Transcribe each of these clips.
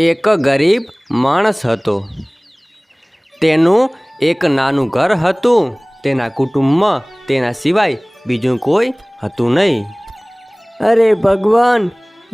એક ગરીબ માણસ હતો. તેનું એક નાનું ઘર હતું. તેના કુટુંબમાં તેના સિવાય બીજું કોઈ હતું નહીં. અરે ભગવાન,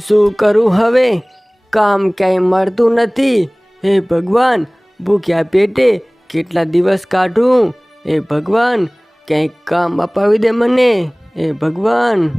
શું કરું હવે? કામ ક્યાંય મળતું નથી. હે ભગવાન, ભૂખ્યા પેટે કેટલા દિવસ કાઢું? હે ભગવાન, ક્યાંય કામ અપાવી દે મને. હે ભગવાન.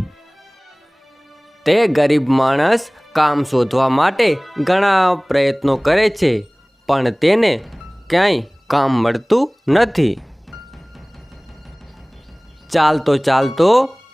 તે ગરીબ માણસ કામ શોધવા માટે ઘણા પ્રયત્નો કરે છે, પણ તેને ક્યાંય કામ મળતું નથી. ચાલતો ચાલતો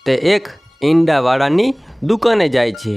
તે એક ઈંડાવાળાની દુકાને જાય છે.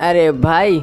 અરે ભાઈ,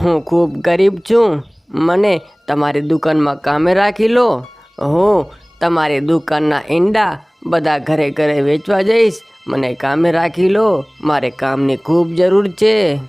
હું ખૂબ ગરીબ છું. મને તમારી દુકાનમાં કામે રાખી લો. હું તમારી દુકાનના ઈંડા બધા ઘરે ઘરે વેચવા જઈશ. મને કામે રાખી લો. મારે કામની ખૂબ જરૂર છે.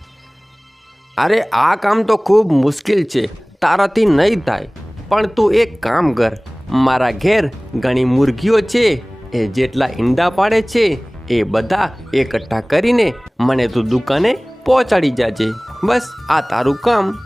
અરે, આ કામ તો ખૂબ મુશ્કેલ છે. તારાથી નહીં થાય. પણ તું એક કામ કર. મારા ઘેર ઘણી મુરગીઓ છે. એ જેટલા ઈંડા પાડે છે, એ બધા એકઠા કરીને મને તું દુકાને પહોંચાડી જાજે. બસ, આ તારું કામ.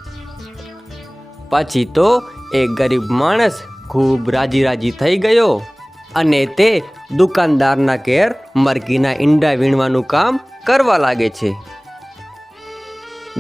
પછી તો એ ગરીબ માણસ ખૂબ રાજી રાજી થઈ ગયો. અને તે દુકાનદારના ઘેર મરઘીના ઈંડા વીણવાનું કામ કરવા લાગે છે.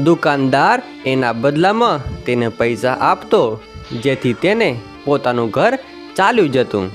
દુકાનદાર એના બદલામાં તેને પૈસા આપતો જેથી તેને પોતાનું ઘર ચાલ્યું જતું.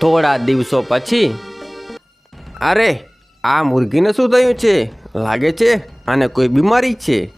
થોડા દિવસો પછી અરે આ મુરગીને શું થયું છે? લાગે છે આને કોઈ બીમારી છે?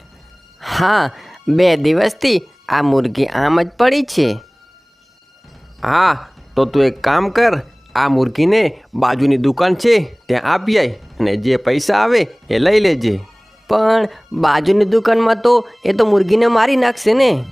હા બે દિવસથી આ મુરગી આમ જ પડી છે. હા તો તું એક કામ કર આ મુરઘીને બાજુની દુકાન છે ત્યાં આપી આય અને જે પૈસા આવે એ લઈ લેજે. પણ બાજુની દુકાનમાં તો એ તો મુરઘીને મારી નાખશે ને.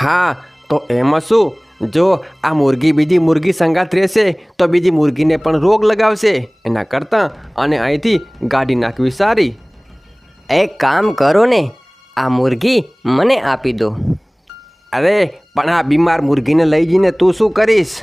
હા તો એમાં શું? જો આ મુરગી બીજી મુરગી સંગાત રહેશે તો બીજી મુરગીને પણ રોગ લગાવશે. એના કરતાં અને અહીંથી ગાડી નાખવી સારી. એક કામ કરો ને આ મુરગી મને આપી દો. અરે પણ આ બીમાર મુરગીને લઈ જઈને તું શું કરીશ?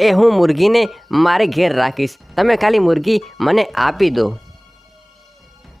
એ હું મુરગીને મારે ઘેર રાખીશ. તમે ખાલી મુરગી મને આપી દો.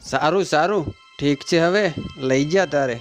સારું સારું. ઠીક છે હવે. લઈ જા તારે.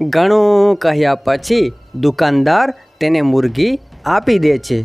ઘણું કહ્યા પછી દુકાનદાર તેને મુરગી આપી દે છે.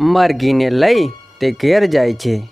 મરઘીને લઈ તે ઘેર જાય છે.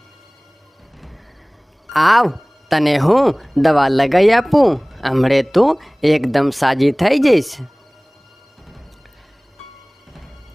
આવ તને હું દવા લગાવી આપું? હમણે તું એકદમ સાજી થઈ જઈશ.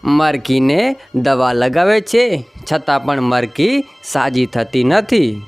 મરઘીને દવા લગાવે છે, છતાં પણ મરઘી સાજી થતી નથી.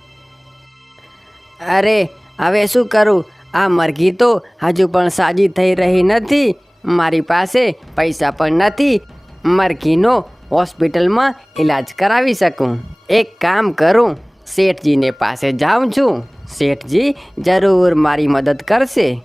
અરે, હવે શું કરું? આ મરઘી તો હજુ પણ સાજી થઈ રહી નથી. મારી પાસે પૈસા પણ નથી. મરઘીનો હોસ્પિટલમાં ઈલાજ કરાવી શકું. એક કામ કરું. શેઠજીને પાસે જાઉં છું. શેઠજી જરૂર મારી મદદ કરશે.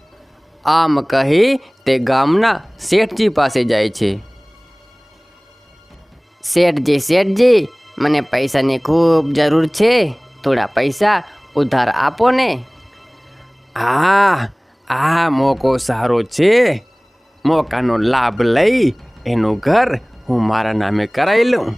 આમ કહી તે ગામના શેઠજી પાસે જાય છે. શેઠજી શેઠજી, મને પૈસાની ખૂબ જરૂર છે. થોડા પૈસા ઉધાર આપો ને. હા આ મોકો સારો છે. મોકાનો લાભ લઈ એનું ઘર હું મારા નામે કરાવી લઉં.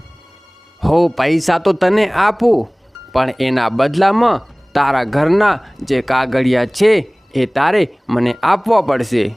હું પૈસા તો તને આપું. પણ એના બદલામાં તારા ઘરના જે કાગળિયા છે એ તારે મને આપવા પડશે.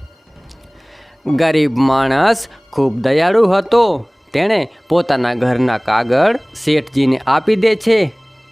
ગરીબ માણસ ખૂબ દયાળુ હતો. તેણે પોતાના ઘરના કાગળ શેઠજીને આપી દે છે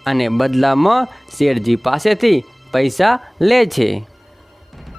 અને બદલામાં શેઠજી પાસેથી પૈસા લે છે.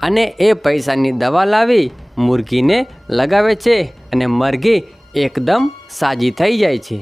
અને એ પૈસાની દવા લાવી મુરગીને લગાવે છે અને મરઘી એકદમ સાજી થઈ જાય છે.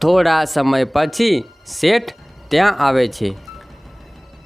થોડા સમય પછી શેઠ ત્યાં આવે છે.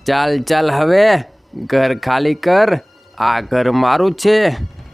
ચાલ ચાલ હવે, ઘર ખાલી કર. આ ઘર મારું છે.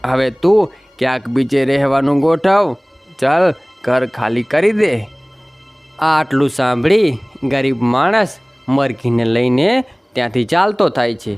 હવે તું ક્યાંક બીજે રહેવાનું ગોઠવ. ચાલ, ઘર ખાલી કરી દે. આટલું સાંભળી ગરીબ માણસ મરઘીને લઈને ત્યાંથી ચાલતો થાય છે.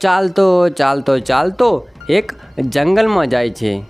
ચાલતો ચાલતો ચાલતો એક જંગલમાં જાય છે.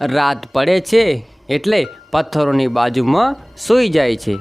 રાત પડે છે. એટલે પથ્થરોની બાજુમાં સૂઈ જાય છે.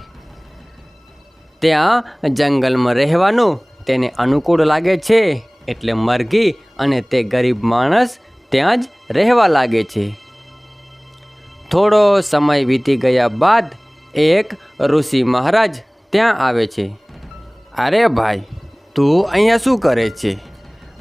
ત્યાં જંગલમાં રહેવાનું તેને અનુકૂળ લાગે છે, એટલે મરઘી અને તે ગરીબ માણસ ત્યાં જ રહેવા લાગે છે. થોડો સમય વીતી ગયા બાદ એક ઋષિ મહારાજ ત્યાં આવે છે. અરે ભાઈ, તું અહીંયા શું કરે છે?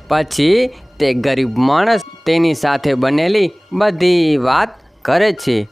પછી તે ગરીબ માણસ તેની સાથે બનેલી બધી વાત કરે છે.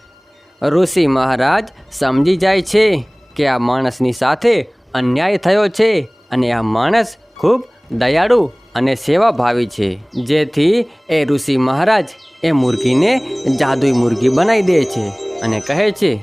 ઋષિ મહારાજ સમજી જાય છે કે આ માણસની સાથે અન્યાય થયો છે અને આ માણસ ખૂબ દયાળુ અને સેવાભાવી છે. જેથી એ ઋષિ મહારાજ એ મુર્ગીને જાદુઈ મુર્ગી બનાવી દે છે અને કહે છે,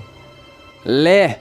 લે,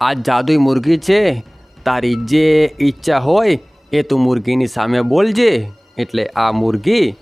આ જાદુઈ મુર્ગી છે. તારી જે ઈચ્છા હોય એ તું મુર્ગીની સામે બોલજે. એટલે આ મુરગી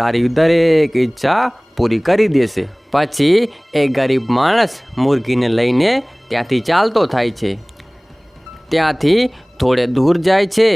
તારી દરેક ઈચ્છા પૂરી કરી દેશે. પછી એ ગરીબ માણસ મુરગીને લઈને ત્યાંથી ચાલતો થાય છે. ત્યાંથી થોડે દૂર જાય છે.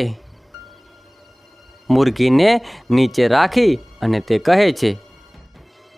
મુરગીને નીચે રાખી અને તે કહે છે,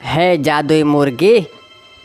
હે જાદુઈ મુરગી,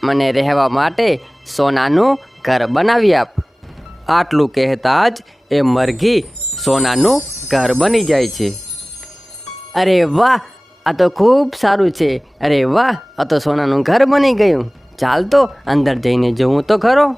મને રહેવા માટે સોનાનું ઘર બનાવી આપ. આટલું કહેતા જ એ મરઘી સોનાનું ઘર બની જાય છે. અરે વાહ આ તો ખૂબ સારું છે. અરે વાહ, આ તો સોનાનું ઘર બની ગયું. ચાલ તો, અંદર જઈને જોવું તો ખરો.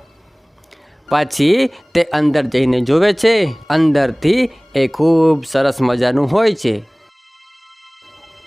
પછી તે અંદર જઈને જોવે છે. અંદરથી એ ખૂબ સરસ મજાનું હોય છે.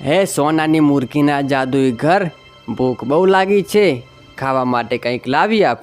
હે સોનાની મૂર્ખીના જાદુઈ ઘર, ભૂખ બહુ લાગી છે. ખાવા માટે કંઈક લાવી આપ.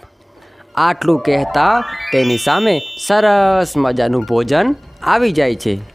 આટલું કહેતા તેની સામે સરસ મજાનું ભોજન આવી જાય છે.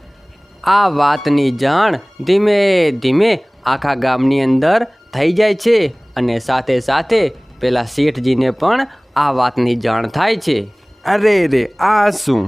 આ વાતની જાણ ધીમે ધીમે આખા ગામની અંદર થઈ જાય છે અને સાથે સાથે પેલા શેઠજીને પણ આ વાતની જાણ થાય છે. અરે રે આ શું?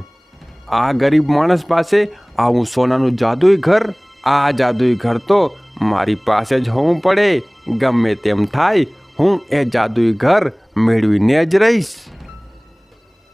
આ ગરીબ માણસ પાસે આવું સોનાનું જાદુઈ ઘર આ જાદુઈ ઘર તો મારી પાસે જ હોવું પડે. ગમે તેમ થાય હું એ જાદુઈ ઘર મેળવીને જ રહીશ.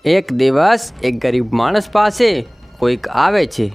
એક દિવસ એક ગરીબ માણસ પાસે કોઈક આવે છે.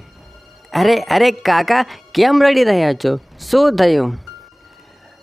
અરે અરે કાકા, કેમ રડી રહ્યા છો? શું થયું?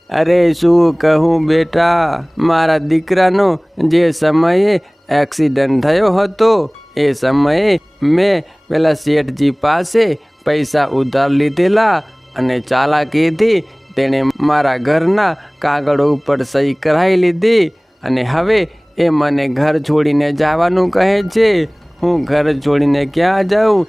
અરે, શું કહું બેટા? મારા દીકરાનો જે સમયે એક્સિડન્ટ થયો હતો, એ સમયે મેં પેલા શેઠજી પાસે પૈસા ઉધાર લીધેલા અને ચાલાકીથી તેણે મારા ઘરના કાગળો ઉપર સહી કરાવી લીધી અને હવે એ મને ઘર છોડીને જવાનું કહે છે. હું ઘર છોડીને ક્યાં જાઉં?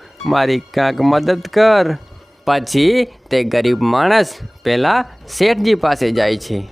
મારી કાંક મદદ કર. પછી તે ગરીબ માણસ પેલા શેઠજી પાસે જાય છે.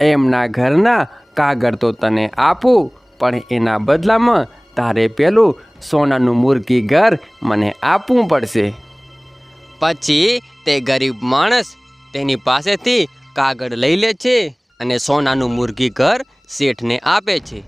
એમના ઘરના કાગળ તો તને આપું, પણ એના બદલામાં તારે પેલું સોનાનું મુરગી ઘર મને આપવું પડશે. પછી તે ગરીબ માણસ તેની પાસેથી કાગળ લઈ લે છે અને સોનાનું મુરગી ઘર શેઠને આપે છે.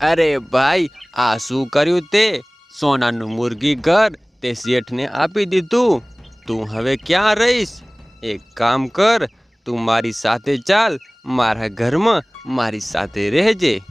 અરે ભાઈ આ શું કર્યું તે? સોનાનું મુરગી ઘર તે શેઠને આપી દીધું. તું હવે ક્યાં રહીશ? એક કામ કર તું મારી સાથે ચાલ મારા ઘરમાં મારી સાથે રહેજે.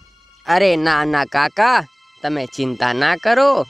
અરે ના ના કાકા તમે ચિંતા ના કરો.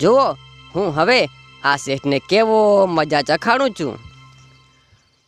જુઓ હું હવે આ શેઠને કેવો મજા ચખાડું છું.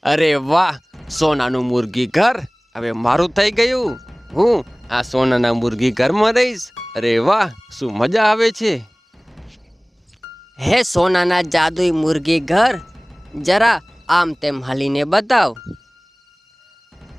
અરે વાહ સોનાનું મુરગી ઘર. હવે મારું થઈ ગયું. હું આ સોનાના મુરગી ઘરમાં રહીશ. અરે વાહ શું મજા આવે છે? હે સોનાના જાદુઈ મુરગી ઘર જરા આમ તેમ હલીને બતાવ.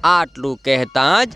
આટલું કહેતા જ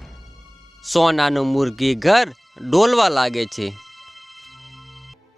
સોનાનું મુરગી ઘર ડોલવા લાગે છે.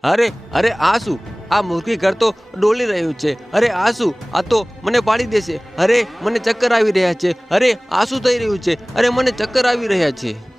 અરે અરે આ શું? આ મુરગી ઘર તો ડોલી રહ્યું છે. અરે આ શું? આ તો મને પાડી દેશે. અરે મને ચક્કર આવી રહ્યા છે. અરે આ શું થઈ રહ્યું છે? અરે મને ચક્કર આવી રહ્યા છે.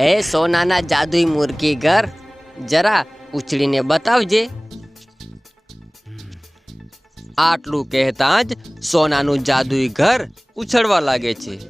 હે સોનાના જાદુઈ મુરગી ઘર. જરા ઉછળીને બતાવજે. આટલું કહેતા જ સોનાનું જાદુઈ ઘર ઉછળવા લાગે છે.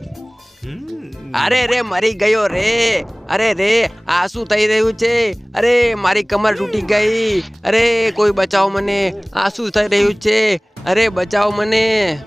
અરે રે મરી ગયો રે. અરે રે આ શું થઈ રહ્યું છે? અરે મારી કમર તૂટી ગઈ. અરે કોઈ બચાવ મને. આ શું થઈ રહ્યું છે? અરે બચાવ મને.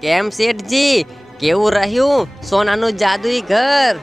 કેમ શેઠજી? કેવું રહ્યું? સોનાનું જાદુઈ ઘર?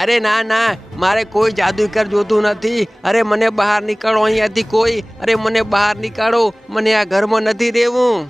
અરે ના ના મારે કોઈ જાદુઈ ઘર જોતું નથી. અરે મને બહાર નીકળો અહીંયાથી કોઈ. અરે મને બહાર નીકાળો મને આ ઘરમાં નથી રહેવું.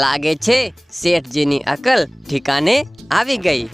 લાગે છે શેઠજીની અકલ ઠિકાને આવી ગઈ.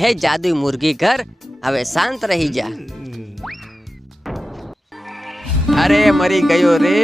હે જાદુ મુરગી ઘર હવે શાંત રહી જા. અરે મરી ગયો રે.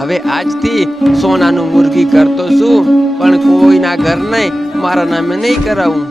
હવે આજથી સોનાનું મુરગી કરતો છું પણ કોઈના ઘર નહીં મારા નામે નહીં કરાવું.